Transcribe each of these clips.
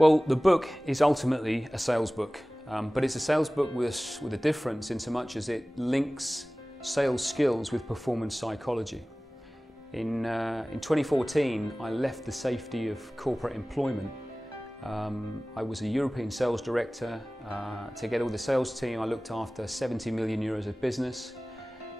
Well, the book is ultimately a sales book, um, but it's a sales book with, with a difference in so much as it links sales skills with performance psychology. In, uh, in 2014, I left the safety of corporate employment. Um, I was a European sales director. Uh, together with the sales team, I looked after 70 million euros of business.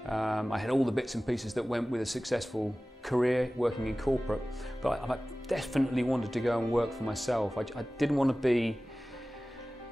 Um, I had all the bits and pieces that went with a successful career working in corporate, but I, I definitely wanted to go and work for myself. I, I, didn't want to be,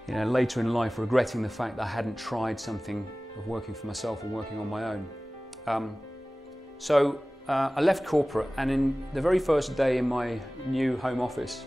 you know, later in life regretting the fact that I hadn't tried something of working for myself or working on my own. Um, so uh, I left corporate, and in the very first day in my new home office,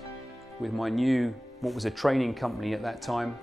with my new what was a training company at that time,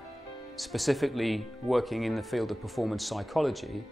specifically working in the field of performance psychology,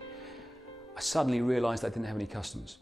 I suddenly realized I didn't have any customers.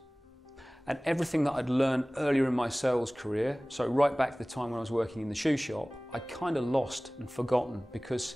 And everything that I'd learned earlier in my sales career, so right back to the time when I was working in the shoe shop, I'd kind of lost and forgotten because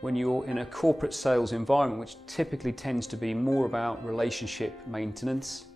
when you're in a corporate sales environment, which typically tends to be more about relationship maintenance,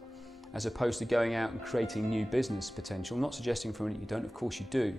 as opposed to going out and creating new business potential. I'm not suggesting for a minute you don't, of course you do,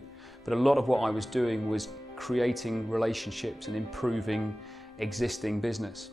but a lot of what I was doing was creating relationships and improving existing business.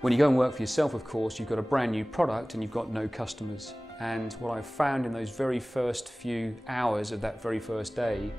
When you go and work for yourself, of course, you've got a brand new product and you've got no customers. And what I found in those very first few hours of that very first day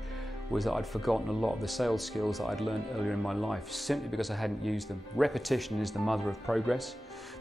was that I'd forgotten a lot of the sales skills that I'd learned earlier in my life simply because I hadn't used them. Repetition is the mother of progress,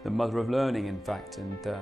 the mother of learning, in fact, and uh,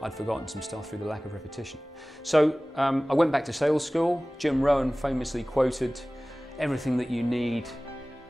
I'd forgotten some stuff through the lack of repetition. So um, I went back to sales school. Jim Rohn famously quoted, everything that you need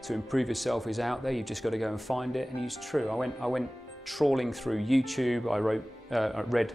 to improve yourself is out there. You've just got to go and find it. And he's true. I went, I went trawling through YouTube. I wrote, uh, I read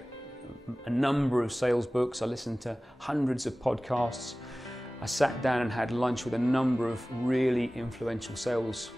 a number of sales books. I listened to hundreds of podcasts. I sat down and had lunch with a number of really influential sales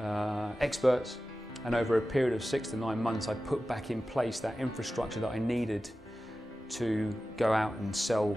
uh, experts. And over a period of six to nine months, I put back in place that infrastructure that I needed to go out and sell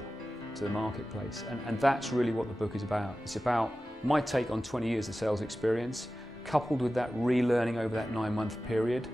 to the marketplace. And, and that's really what the book is about. It's about my take on 20 years of sales experience, coupled with that relearning over that nine month period,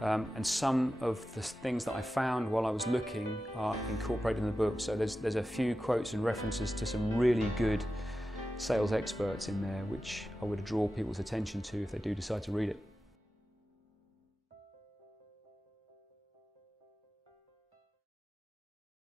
um, and some of the things that I found while I was looking are incorporated in the book. So there's, there's a few quotes and references to some really good sales experts in there, which I would draw people's attention to if they do decide to read it.